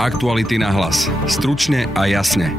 Aktuality na hlas. Stručne a jasne.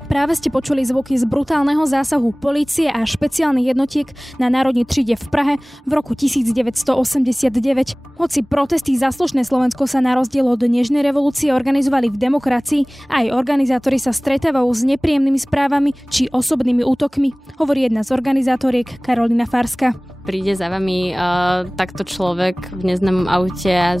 Práve ste počuli zvuky z brutálneho zásahu policie a špeciálnych jednotiek na Národní tříde v Prahe v roku 1989. Hoci protesty za slušné Slovensko sa na rozdiel od dnešnej revolúcie organizovali v demokracii, aj organizátori sa stretávajú s nepríjemnými správami či osobnými útokmi, hovorí jedna z organizátoriek Karolina Farska príde za vami uh, takto človek v neznámom aute a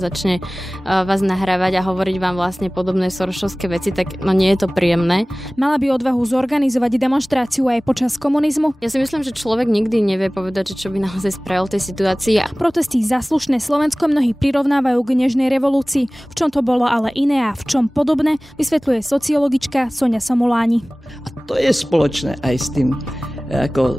začne uh, vás nahrávať a hovoriť vám vlastne podobné soršovské veci, tak no nie je to príjemné. Mala by odvahu zorganizovať demonstráciu aj počas komunizmu? Ja si myslím, že človek nikdy nevie povedať, že čo by naozaj spravil tej situácii. Protesty za slušné Slovensko mnohí prirovnávajú k nežnej revolúcii. V čom to bolo ale iné a v čom podobné, vysvetľuje sociologička Sonia Samoláni. A to je spoločné aj s tým ako e,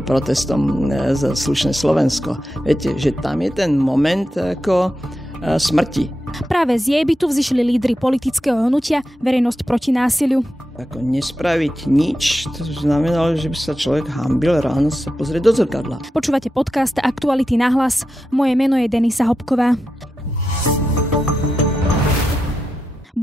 protestom e, za slušné Slovensko. Viete, že tam je ten moment ako e, smrti. Práve z jej bytu vzýšli lídry politického hnutia Verejnosť proti násiliu. Ako nespraviť nič, to znamenalo, že by sa človek hambil ráno sa pozrieť do zrkadla. Počúvate podcast Aktuality na hlas. Moje meno je Denisa Hopková.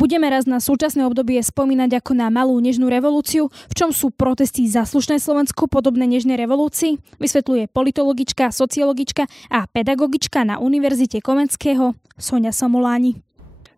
Budeme raz na súčasné obdobie spomínať ako na malú nežnú revolúciu, v čom sú protesty za slušné Slovensko podobné nežnej revolúcii, vysvetľuje politologička, sociologička a pedagogička na Univerzite Komenského Sonia Samoláni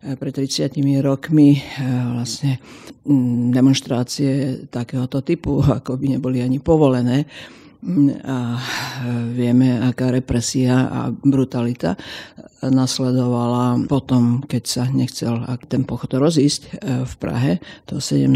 pred 30 rokmi vlastne demonstrácie takéhoto typu ako by neboli ani povolené a vieme, aká represia a brutalita nasledovala potom, keď sa nechcel ten pochod rozísť e, v Prahe, to 17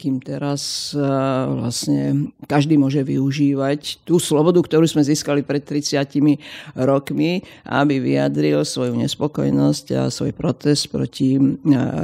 kým teraz e, vlastne každý môže využívať tú slobodu, ktorú sme získali pred 30 rokmi, aby vyjadril svoju nespokojnosť a svoj protest proti e,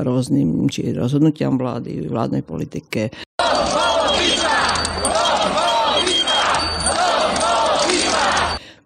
rôznym či rozhodnutiam vlády, vládnej politike.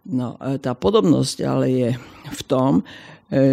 No, e, tá podobnosť ale je v tom,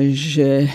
že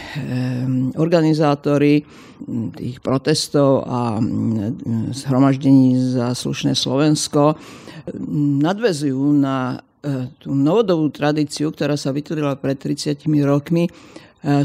organizátori tých protestov a zhromaždení za slušné Slovensko nadvezujú na e, tú novodobú tradíciu, ktorá sa vytvorila pred 30 rokmi, e,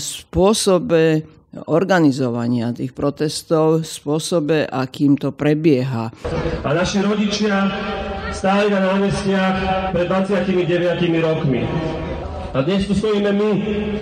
spôsobe organizovania tých protestov, spôsobe, akým to prebieha. A naši rodičia stáli na námestiach pred 29 rokmi. A dnes tu stojíme my.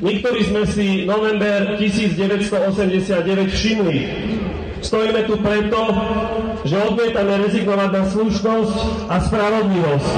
Niektorí sme si november 1989 všimli. Stojíme tu preto, že odmietame rezignovať na slušnosť a spravodlivosť.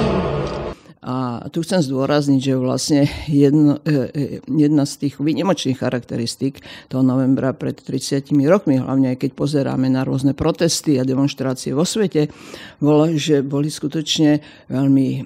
A tu chcem zdôrazniť, že vlastne jedno, e, e, jedna z tých výnimočných charakteristík toho novembra pred 30 rokmi, hlavne aj keď pozeráme na rôzne protesty a demonstrácie vo svete, bolo, že boli skutočne veľmi e,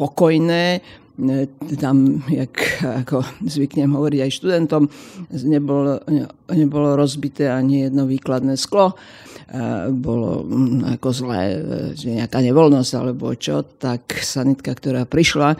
pokojné, tam, jak ako zvyknem hovoriť aj študentom, nebolo, nebolo rozbité ani jedno výkladné sklo. Bolo mm, ako zlé, že nejaká nevoľnosť alebo čo, tak sanitka, ktorá prišla,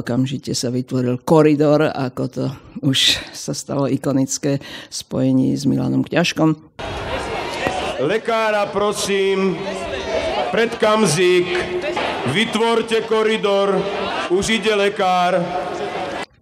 okamžite sa vytvoril koridor, ako to už sa stalo ikonické spojení s Milanom Kňažkom. Lekára prosím, pred kamzík, vytvorte koridor, už ide lekár.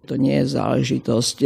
To nie je záležitosť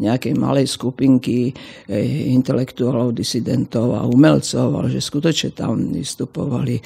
nejakej malej skupinky eh, intelektuálov, disidentov a umelcov, ale že skutočne tam vystupovali eh,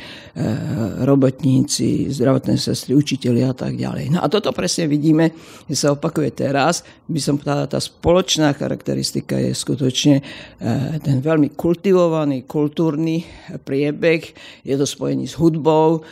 robotníci, zdravotné sestry, učiteľi a tak ďalej. No a toto presne vidíme, že sa opakuje teraz. By som povedala, tá spoločná charakteristika je skutočne eh, ten veľmi kultivovaný kultúrny priebeh. Je to spojený s hudbou,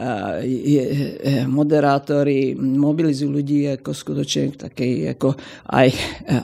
moderátori mobilizujú ľudí ako skutočne takej ako aj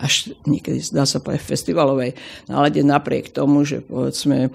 až niekedy dá sa povedať festivalovej nálade napriek tomu, že povedzme e,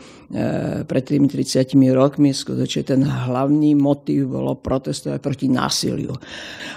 pred tými 30 rokmi skutočne ten hlavný motív bolo protestovať proti násiliu.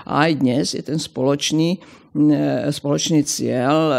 A aj dnes je ten spoločný E, spoločný cieľ e,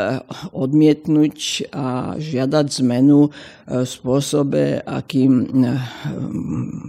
odmietnúť a žiadať zmenu v e, spôsobe, akým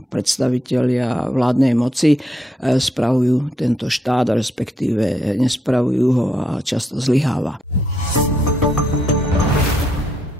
predstavitelia vládnej moci spravujú tento štát, respektíve nespravujú ho a často zlyháva.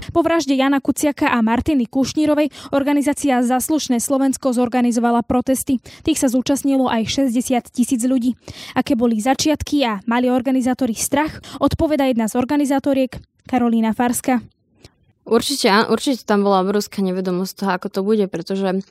Po vražde Jana Kuciaka a Martiny Kušnírovej organizácia Zaslušné Slovensko zorganizovala protesty. Tých sa zúčastnilo aj 60 tisíc ľudí. Aké boli začiatky a mali organizátori strach, odpoveda jedna z organizátoriek Karolína Farska. Určite, určite tam bola obrovská nevedomosť toho, ako to bude, pretože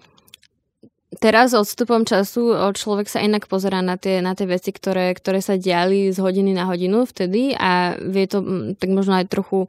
teraz odstupom času človek sa inak pozerá na tie, na tie veci, ktoré, ktoré sa diali z hodiny na hodinu vtedy a vie to tak možno aj trochu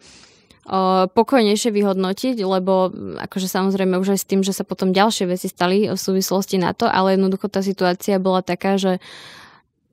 pokojnejšie vyhodnotiť, lebo akože samozrejme už aj s tým, že sa potom ďalšie veci stali v súvislosti na to, ale jednoducho tá situácia bola taká, že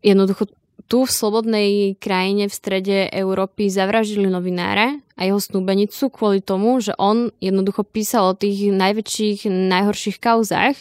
jednoducho tu v slobodnej krajine v strede Európy zavraždili novinára a jeho snúbenicu kvôli tomu, že on jednoducho písal o tých najväčších, najhorších kauzách.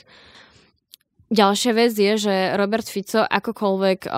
Ďalšia vec je, že Robert Fico akokoľvek o,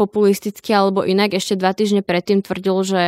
populisticky alebo inak ešte dva týždne predtým tvrdil, že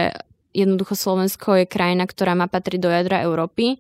jednoducho Slovensko je krajina, ktorá má patriť do jadra Európy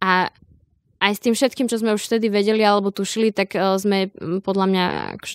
a aj s tým všetkým, čo sme už vtedy vedeli alebo tušili, tak sme podľa mňa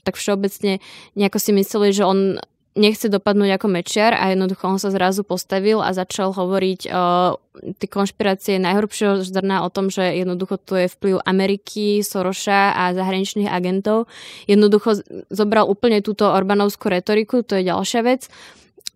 tak všeobecne nejako si mysleli, že on nechce dopadnúť ako mečiar a jednoducho on sa zrazu postavil a začal hovoriť o tie konšpirácie najhrubšieho zdrna o tom, že jednoducho to je vplyv Ameriky, Soroša a zahraničných agentov. Jednoducho zobral úplne túto Orbánovskú retoriku, to je ďalšia vec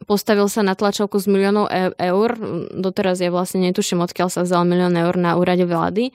postavil sa na tlačovku z miliónov e- eur. Doteraz ja vlastne netuším, odkiaľ sa vzal milión eur na úrade vlády.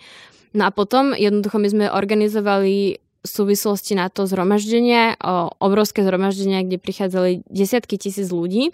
No a potom jednoducho my sme organizovali v súvislosti na to zhromaždenie, obrovské zhromaždenia, kde prichádzali desiatky tisíc ľudí.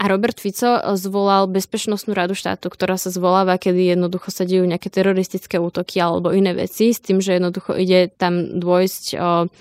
A Robert Fico zvolal Bezpečnostnú radu štátu, ktorá sa zvoláva, kedy jednoducho sa dejú nejaké teroristické útoky alebo iné veci, s tým, že jednoducho ide tam dôjsť o,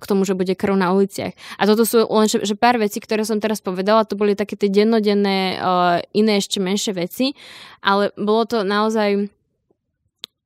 k tomu, že bude krv na uliciach. A toto sú len že, že pár vecí, ktoré som teraz povedala, to boli také tie dennodenné, o, iné ešte menšie veci, ale bolo to naozaj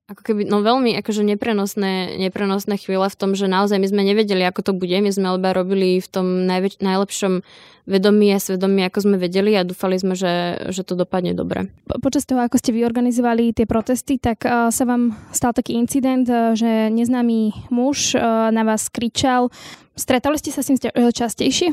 ako keby, no veľmi akože neprenosné, neprenosné chvíle v tom, že naozaj my sme nevedeli, ako to bude. My sme iba robili v tom najväč- najlepšom vedomí a svedomí, ako sme vedeli a dúfali sme, že, že to dopadne dobre. Počas toho, ako ste vyorganizovali tie protesty, tak uh, sa vám stal taký incident, uh, že neznámy muž uh, na vás kričal. Stretali ste sa s tým častejšie?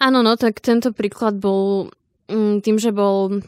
Áno, no tak tento príklad bol mm, tým, že bol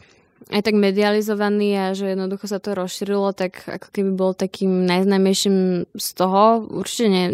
aj tak medializovaný a že jednoducho sa to rozšírilo, tak ako keby bol takým najznámejším z toho. Určite nie,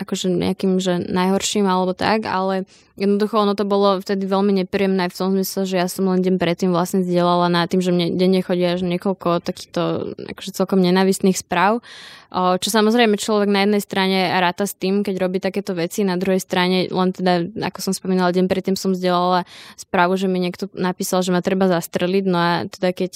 akože nejakým, že najhorším alebo tak, ale jednoducho ono to bolo vtedy veľmi nepríjemné v tom zmysle, že ja som len deň predtým vlastne zdieľala na tým, že mne denne chodí až niekoľko takýchto akože celkom nenavistných správ, čo samozrejme človek na jednej strane ráta s tým, keď robí takéto veci, na druhej strane len teda, ako som spomínala, deň predtým som zdieľala správu, že mi niekto napísal, že ma treba zastreliť, no a teda keď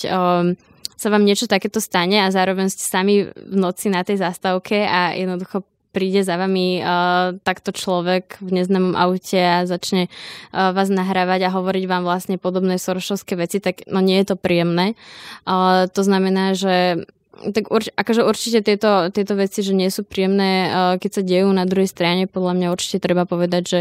sa vám niečo takéto stane a zároveň ste sami v noci na tej zastávke a jednoducho príde za vami uh, takto človek v neznámom aute a začne uh, vás nahrávať a hovoriť vám vlastne podobné sorošovské veci, tak no nie je to príjemné. Uh, to znamená, že tak urč, akože určite tieto, tieto veci, že nie sú príjemné, keď sa dejú na druhej strane, podľa mňa určite treba povedať, že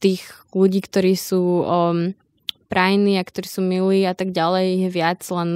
tých ľudí, ktorí sú prajní a ktorí sú milí a tak ďalej je viac, len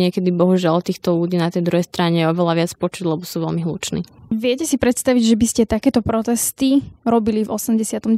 niekedy bohužiaľ týchto ľudí na tej druhej strane je oveľa viac počuť, lebo sú veľmi hluční. Viete si predstaviť, že by ste takéto protesty robili v 89.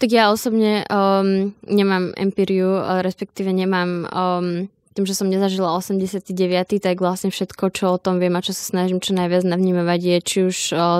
Tak ja osobne um, nemám empíriu, respektíve nemám um, tým, že som nezažila 89., tak vlastne všetko, čo o tom viem a čo sa snažím čo najviac navnímavať je či už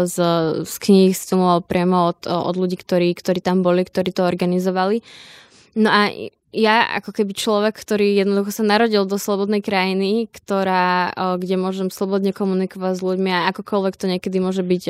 z, z kníh, z filmov, priamo od, od ľudí, ktorí, ktorí tam boli, ktorí to organizovali. No a ja ako keby človek, ktorý jednoducho sa narodil do slobodnej krajiny, ktorá, kde môžem slobodne komunikovať s ľuďmi a akokoľvek to niekedy môže byť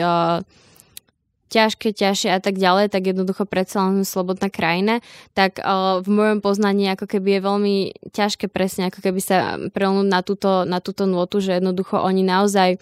ťažké, ťažšie a tak ďalej, tak jednoducho predsa len slobodná krajina, tak uh, v mojom poznaní ako keby je veľmi ťažké presne ako keby sa prelnúť na túto, na túto notu, že jednoducho oni naozaj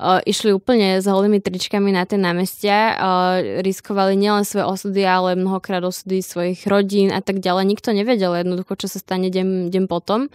išli úplne s holými tričkami na tie námestia, riskovali nielen svoje osudy, ale mnohokrát osudy svojich rodín a tak ďalej. Nikto nevedel jednoducho, čo sa stane deň, deň potom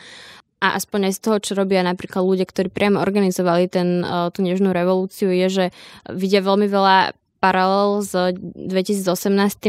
a aspoň aj z toho, čo robia napríklad ľudia, ktorí priamo organizovali ten, tú nežnú revolúciu, je, že vidia veľmi veľa paralel s 2018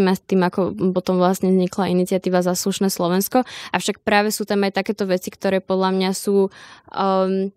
a s tým, ako potom vlastne vznikla iniciatíva za slušné Slovensko. Avšak práve sú tam aj takéto veci, ktoré podľa mňa sú um,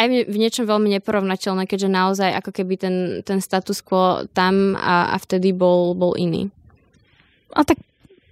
aj v niečom veľmi neporovnateľné, keďže naozaj ako keby ten, ten status quo tam a, a vtedy bol, bol iný. A tak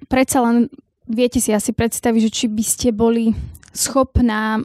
predsa len viete si asi predstaviť, že či by ste boli schopná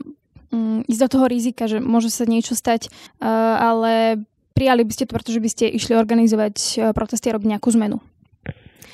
um, ísť do toho rizika, že môže sa niečo stať, uh, ale prijali by ste to, pretože by ste išli organizovať uh, protesty a robiť nejakú zmenu.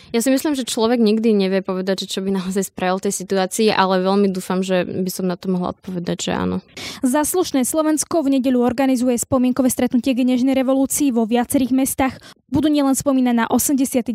Ja si myslím, že človek nikdy nevie povedať, že čo by naozaj spravil tej situácii, ale veľmi dúfam, že by som na to mohla odpovedať, že áno. Zaslušné Slovensko v nedeľu organizuje spomienkové stretnutie k nežnej revolúcii vo viacerých mestách. Budú nielen spomínať na 89.,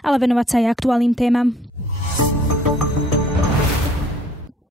ale venovať sa aj aktuálnym témam.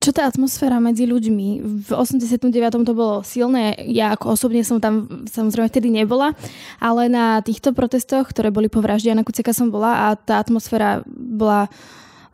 Čo tá atmosféra medzi ľuďmi? V 89. to bolo silné, ja ako osobne som tam samozrejme vtedy nebola, ale na týchto protestoch, ktoré boli po vražde Jana Kuceka som bola a tá atmosféra bola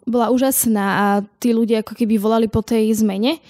bola úžasná a tí ľudia ako keby volali po tej zmene.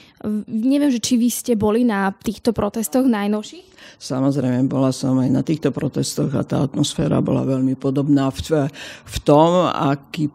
Neviem, že či vy ste boli na týchto protestoch najnovších? Samozrejme, bola som aj na týchto protestoch a tá atmosféra bola veľmi podobná v, v tom, aký e,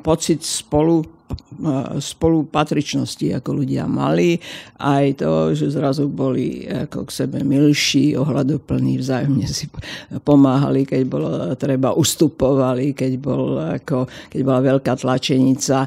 pocit spolu spolupatričnosti, ako ľudia mali, aj to, že zrazu boli ako k sebe milší, ohľadoplní, vzájomne si pomáhali, keď bolo treba, ustupovali, keď, bol, ako, keď bola veľká tlačenica,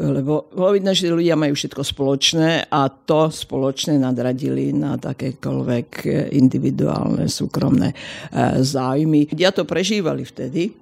lebo bolo vidno, že ľudia majú všetko spoločné a to spoločné nadradili na takékoľvek individuálne, súkromné záujmy. Ľudia to prežívali vtedy,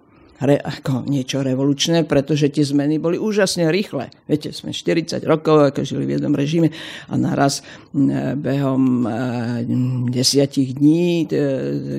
re, ako niečo revolučné, pretože tie zmeny boli úžasne rýchle. Viete, sme 40 rokov, ako žili v jednom režime a naraz behom desiatich dní,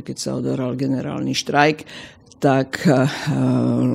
keď sa odohral generálny štrajk, tak eh,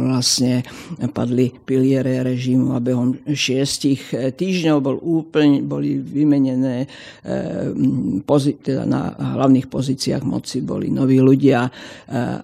vlastne padli piliere režimu a behom šiestich eh, týždňov bol úplne, boli vymenené eh, teda na hlavných pozíciách moci boli noví ľudia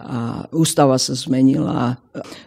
a ústava sa zmenila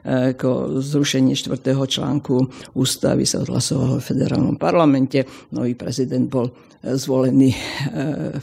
ako zrušenie štvrtého článku ústavy sa odhlasovalo v federálnom parlamente. Nový prezident bol zvolený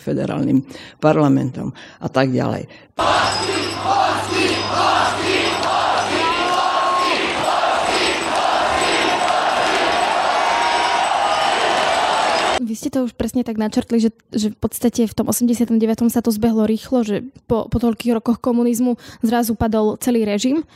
federálnym parlamentom a tak ďalej. Vy ste to už presne tak načrtli, že, že v podstate v tom 89. sa to zbehlo rýchlo, že po, po toľkých rokoch komunizmu zrazu padol celý režim.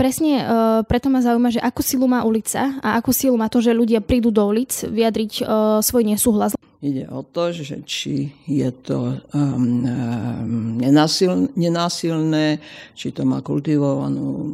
Presne uh, preto ma zaujíma, že akú silu má ulica a akú silu má to, že ľudia prídu do ulic vyjadriť uh, svoj nesúhlas. Ide o to, že či je to um, um, nenásil, nenásilné, či to má kultivovanú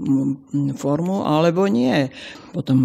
formu, alebo nie. Po tom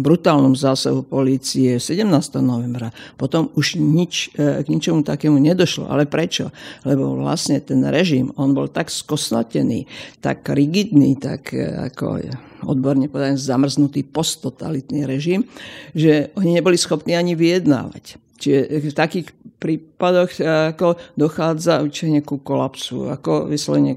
brutálnom zásahu polície 17. novembra potom už nič, e, k ničomu takému nedošlo. Ale prečo? Lebo vlastne ten režim, on bol tak skosnatený, tak rigidný, tak e, ako odborne povedané zamrznutý posttotalitný režim, že oni neboli schopní ani vyjednávať. Čiže v takých prípadoch eh, ako dochádza učenie ku kolapsu, ako vyslovene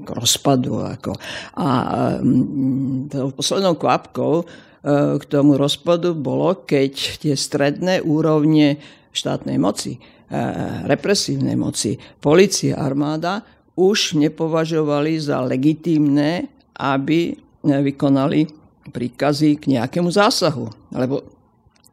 k rozpadu. Ako. A mm, tou poslednou kvapkou eh, k tomu rozpadu bolo, keď tie stredné úrovne štátnej moci, eh, represívnej moci, policia, armáda už nepovažovali za legitímne, aby vykonali príkazy k nejakému zásahu. Lebo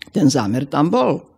ten zámer tam bol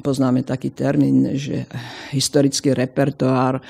poznáme taký termín, že historický repertoár e,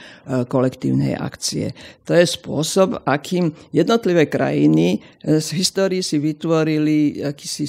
kolektívnej akcie. To je spôsob, akým jednotlivé krajiny e, z histórii si vytvorili akýsi,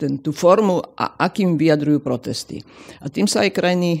ten, tú formu a akým vyjadrujú protesty. A tým sa aj krajiny e,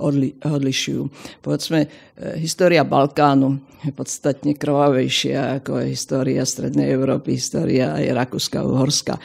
odli, odlišujú. Povedzme, história Balkánu je podstatne krvavejšia ako je história Strednej Európy, história aj Rakúska, Uhorska.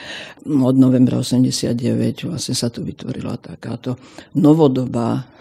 Od novembra 89 vlastne sa tu vytvorila takáto novodobá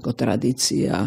ako tradícia,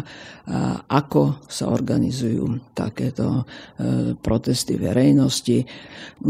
ako sa organizujú takéto e, protesty verejnosti.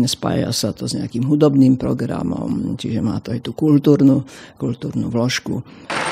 Spája sa to s nejakým hudobným programom, čiže má to aj tú kultúrnu, kultúrnu vložku.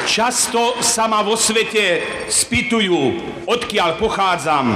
Často sa ma vo svete spýtujú, odkiaľ pochádzam,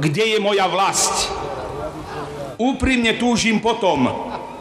kde je moja vlast. Úprimne túžim potom,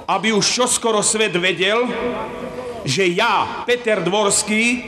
aby už čoskoro svet vedel, že ja, Peter Dvorský,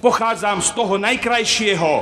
pochádzam z toho najkrajšieho,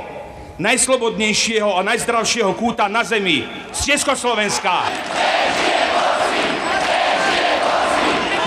najslobodnejšieho a najzdravšieho kúta na zemi, z Československa.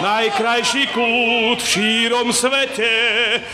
Najkrajší kút v šírom svete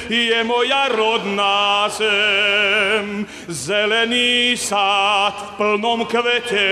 je moja rodná zem. Zelený sád v plnom kvete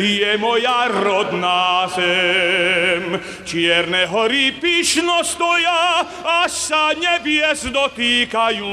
je moja rodná zem. Čierne hory pyšno stoja, až sa nebies dotýkajú.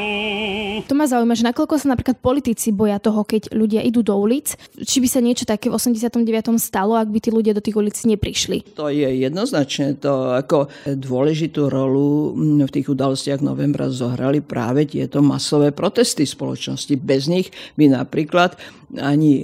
To ma zaujíma, že nakoľko sa napríklad politici boja toho, keď ľudia idú do ulic, či by sa niečo také v 89. stalo, ak by tí ľudia do tých ulic neprišli. To je jednoznačne to, ako dôležitú rolu v tých udalostiach novembra zohrali práve tieto masové protesty spoločnosti. Bez nich by napríklad ani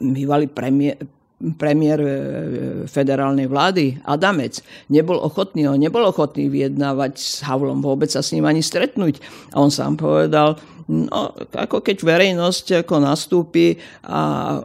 bývalý premiér, premiér e, federálnej vlády Adamec nebol ochotný, on nebol ochotný vyjednávať s Havlom, vôbec sa s ním ani stretnúť. A on sám povedal, No, ako keď verejnosť ako nastúpi, a,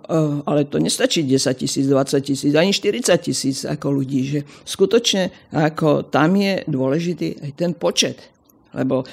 ale to nestačí 10 tisíc, 20 tisíc, ani 40 tisíc ako ľudí, že skutočne ako tam je dôležitý aj ten počet lebo e,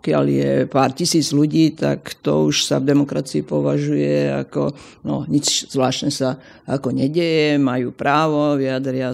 keď je pár tisíc ľudí, tak to už sa v demokracii považuje ako, no nič zvláštne sa ako nedeje, majú právo, vyjadria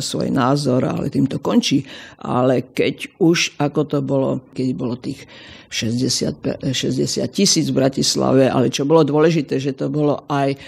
svoj názor, ale tým to končí. Ale keď už, ako to bolo, keď bolo tých 60, 60 tisíc v Bratislave, ale čo bolo dôležité, že to bolo aj e,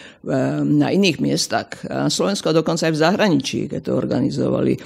na iných miestach. A dokonca aj v zahraničí, keď to organizovali e,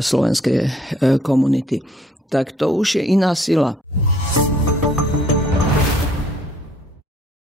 slovenské e, komunity. Tak to už je iná sila.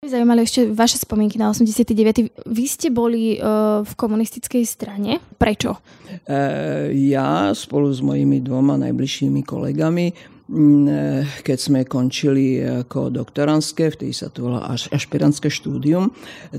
Zaujímali ešte vaše spomienky na 89. Vy ste boli uh, v komunistickej strane. Prečo? Uh, ja spolu s mojimi dvoma najbližšími kolegami eh, keď sme končili ako doktorantské, vtedy sa to volá ašpirantské štúdium,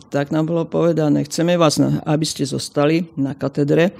tak nám bolo povedané, chceme vás, aby ste zostali na katedre,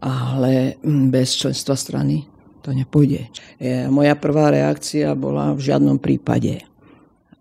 ale bez členstva strany to nepôjde. Eh, moja prvá reakcia bola v žiadnom prípade.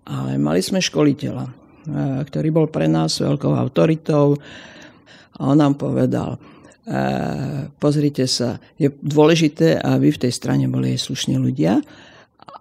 Ale mali sme školiteľa, ktorý bol pre nás veľkou autoritou a on nám povedal, pozrite sa, je dôležité, aby v tej strane boli aj slušní ľudia,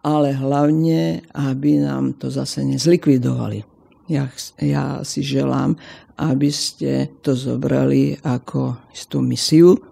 ale hlavne, aby nám to zase nezlikvidovali. Ja, ja si želám, aby ste to zobrali ako istú misiu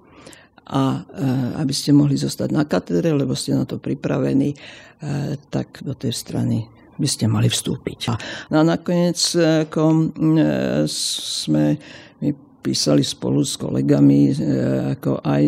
a aby ste mohli zostať na katedre, lebo ste na to pripravení, tak do tej strany by ste mali vstúpiť. No a nakoniec ako, sme písali spolu s kolegami, e, ako aj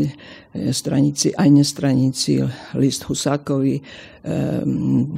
stranici, aj nestranici, list Husákovi, e,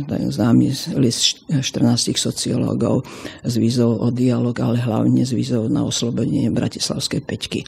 známy list 14 sociológov s výzvou o dialog, ale hlavne s výzvou na oslobodenie Bratislavskej peťky.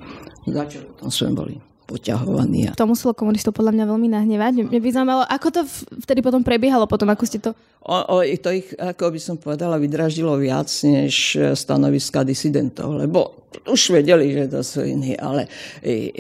Začo potom sme boli poťahovaní. To muselo komunistov podľa mňa veľmi nahnevať. Mne by zaujímalo, ako to vtedy potom prebiehalo, potom ako ste to... O, o, to ich, ako by som povedala, vydraždilo viac než stanoviska disidentov, lebo už vedeli, že to sú iní, ale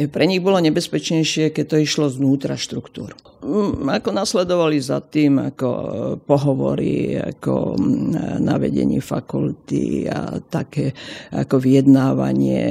pre nich bolo nebezpečnejšie, keď to išlo znútra štruktúr. Mm, ako nasledovali za tým, ako e, pohovory, ako mm, na fakulty a také ako vyjednávanie.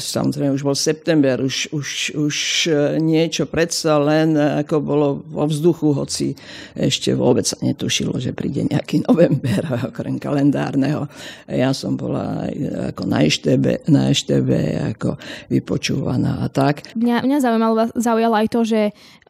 Samozrejme, už bol september, už, už, už e, niečo predsa len ako bolo vo vzduchu, hoci ešte vôbec sa netušilo, že príde nejaký november, okrem kalendárneho. Ja som bola ako na Eštebe, na Eštebe ako vypočúvaná a tak. Mňa, mňa zaujímalo, zaujalo aj to, že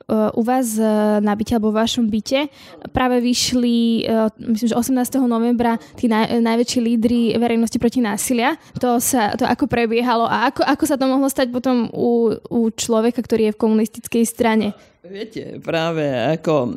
uh, u vás uh, na byte alebo v vašom byte práve vyšli, uh, myslím, že 18. novembra tí naj, najväčší lídry verejnosti proti násilia. To, sa, to ako prebiehalo a ako, ako sa to mohlo stať potom u, u človeka, ktorý je v komunistickej strane? Viete, práve ako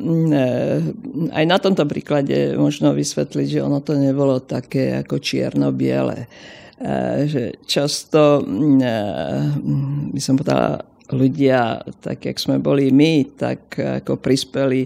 aj na tomto príklade možno vysvetliť, že ono to nebolo také ako čierno-biele že často, by som povedala, ľudia, tak jak sme boli my, tak ako prispeli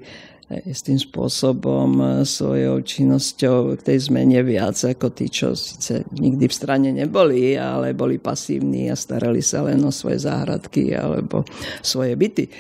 s tým spôsobom svojou činnosťou k tej zmene viac ako tí, čo síce nikdy v strane neboli, ale boli pasívni a starali sa len o svoje záhradky alebo svoje byty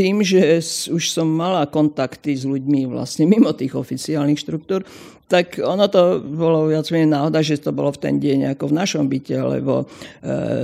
tým, že už som mala kontakty s ľuďmi vlastne mimo tých oficiálnych štruktúr, tak ono to bolo viac menej náhoda, že to bolo v ten deň ako v našom byte, lebo e,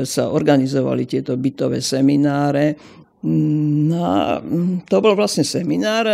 sa organizovali tieto bytové semináre. No a to bol vlastne seminár,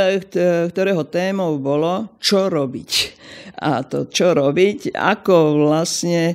ktorého témou bolo, čo robiť. A to, čo robiť, ako vlastne e,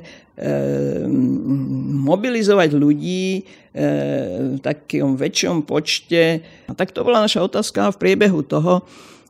mobilizovať ľudí v takom väčšom počte. A tak to bola naša otázka v priebehu toho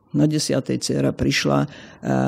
na desiatej dcera prišla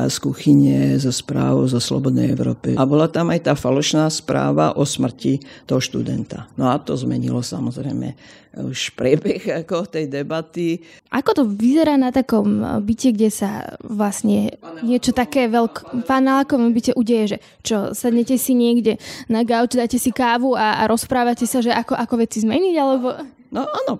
z kuchyne zo správou zo Slobodnej Európy. A bola tam aj tá falošná správa o smrti toho študenta. No a to zmenilo samozrejme už priebeh ako tej debaty. Ako to vyzerá na takom byte, kde sa vlastne niečo také veľk... panelákovom byte udeje, že čo, sadnete si niekde na gauč, dáte si kávu a, a rozprávate sa, že ako, ako veci zmeniť, alebo... No áno,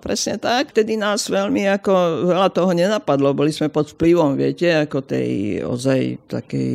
presne tak. Vtedy nás veľmi ako veľa toho nenapadlo. Boli sme pod vplyvom, viete, ako tej ozaj takej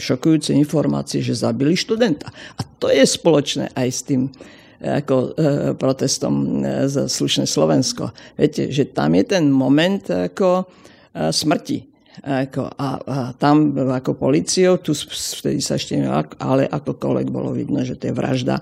šokujúcej informácie, že zabili študenta. A to je spoločné aj s tým ako e, protestom e, za slušné Slovensko. Viete, že tam je ten moment ako smrti. Ako, a, a tam ako policiou, tu vtedy sa ešte ale akokoľvek bolo vidno, že to je vražda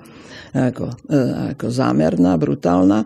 ako, ako zámerná, brutálna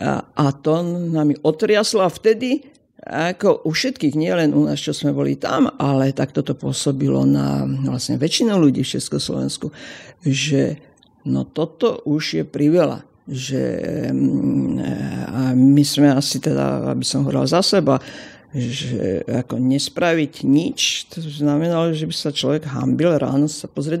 a, a to nami otriaslo a vtedy ako u všetkých, nielen u nás, čo sme boli tam, ale tak toto pôsobilo na vlastne väčšinu ľudí v Československu, že no toto už je priveľa že mm, a my sme asi teda, aby som hovoril za seba, že ako nespraviť nič, to znamenalo, že by sa človek hambil ráno sa pozrieť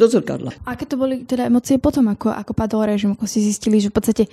do zrkadla. Aké to boli teda emócie potom, ako, ako padol režim, ako ste zistili, že v podstate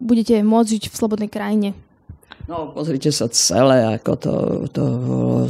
budete môcť žiť v slobodnej krajine? No, pozrite sa celé, ako to, to bolo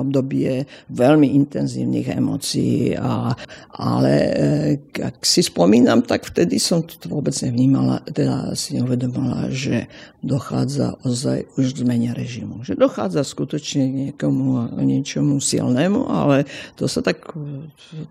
obdobie veľmi intenzívnych emócií, a, ale eh, ak si spomínam, tak vtedy som to vôbec nevnímala, teda si neuvedomila, že dochádza ozaj už k zmene režimu. Že dochádza skutočne k niekomu, niečomu silnému, ale to sa tak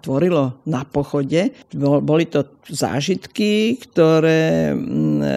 tvorilo na pochode. Boli to zážitky, ktoré mm, eh,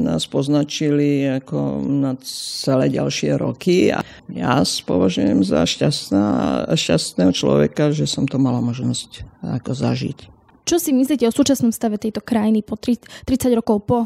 nás poznačili ako na celé ďalšie roky a ja považujem za šťastná, šťastného človeka, že som to mala možnosť ako zažiť. Čo si myslíte o súčasnom stave tejto krajiny po 30 rokov po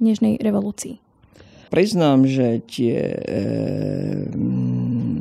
Nežnej revolúcii? Priznám, že tie e,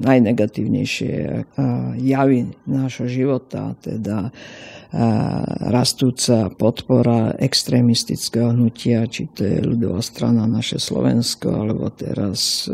najnegatívnejšie e, javy nášho života, teda rastúca podpora extrémistického hnutia, či to je ľudová strana naše Slovensko, alebo teraz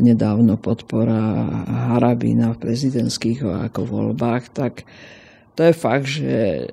nedávno podpora Harabina v prezidentských ako voľbách, tak to je fakt, že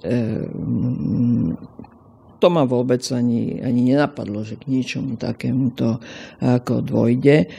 to ma vôbec ani, ani nenapadlo, že k ničomu takému to ako dvojde.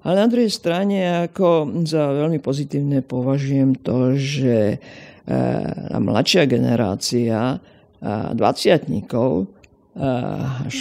Ale na druhej strane ako za veľmi pozitívne považujem to, že E, mladšia generácia 20 e, e, až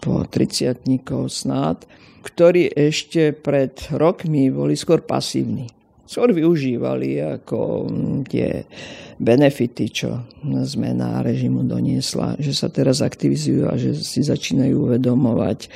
po 30 snad, ktorí ešte pred rokmi boli skôr pasívni. Skôr využívali ako tie benefity, čo zmena režimu doniesla, že sa teraz aktivizujú a že si začínajú uvedomovať,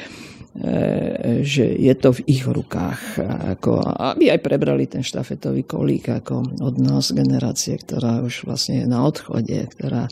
že je to v ich rukách, ako, aby aj prebrali ten štafetový kolík ako od nás generácie, ktorá už vlastne je na odchode, ktorá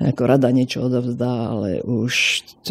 ako rada niečo odovzdá, ale už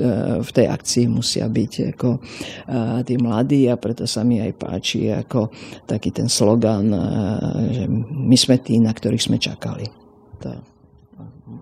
e, v tej akcii musia byť ako e, tí mladí a preto sa mi aj páči ako taký ten slogan, že my sme tí, na ktorých sme čakali. To,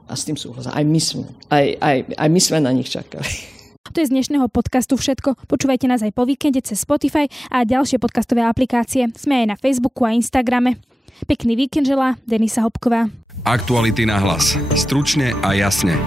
a s tým súhlasím. Aj my sme, aj, aj, aj my sme na nich čakali. To je z dnešného podcastu všetko. Počúvajte nás aj po víkende cez Spotify a ďalšie podcastové aplikácie. Sme aj na Facebooku a Instagrame. Pekný víkend želá Denisa Hopková. Aktuality na hlas. Stručne a jasne.